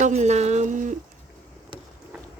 ต้มน้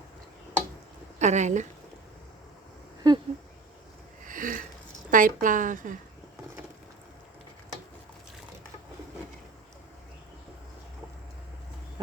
ำอะไรนะ ไตปลาค่ะ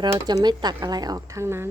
เราจะไม่ตักอะไรออกทั้งนั้น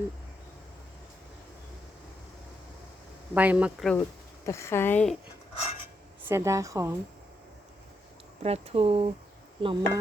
ใบมะกรูดตะไคร้เสดาของปลาทูหน่อไม้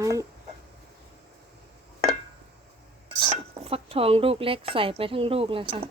ฟักทองลูกเล็กใส่ไปทั้งลูกเลยค่ะ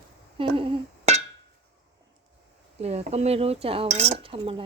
เหลือก็ไม่รู้จะเอาไว้ทำอะไร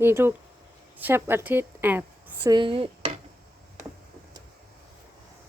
นี่ลูกเชฟอาทิตย์แอบซื้อ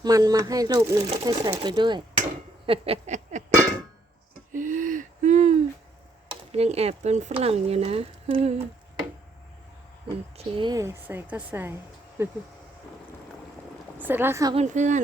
มันมาให้ลูกหนึ่งให้ใส่ไปด้วย ยังแอบเป็นฝรั่งอยู่นะ โอเค ใส่ก็ใส่ เสร็จแล้วค่ะเพื่อน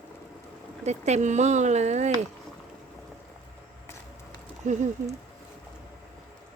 ๆ ได้เต็มหม้อเลย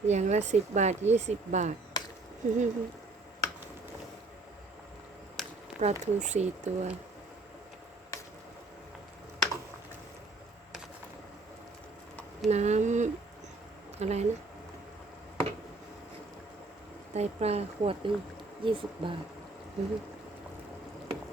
อย่างละสิบบาทยี่สิบบาท ปลาทูสี่ตัวน้ำ อะไรนะ ไตปลาขวดหนึ่งยี่สิบบาท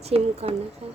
ชิมก่อนนะคะ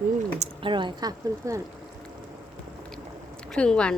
อืม อร่อยค่ะเพื่อนๆ ครึ่งวัน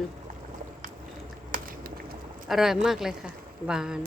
อร่อยมากเลยค่ะ หวาน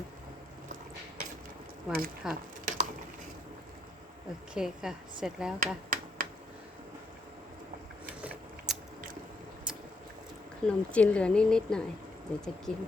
หวานผักโอเคค่ะ เสร็จแล้วค่ะ ขนมจีนเหลือนิดๆหน่อย เดี๋ยวจะกิน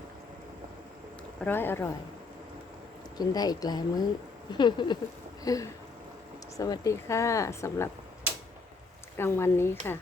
อร่อยอร่อย กินได้อีกหลายมื้อ สวัสดีค่ะสำหรับกลางวันนี้ค่ะ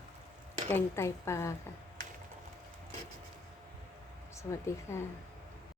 แกงไตปลาค่ะ สวัสดีค่ะ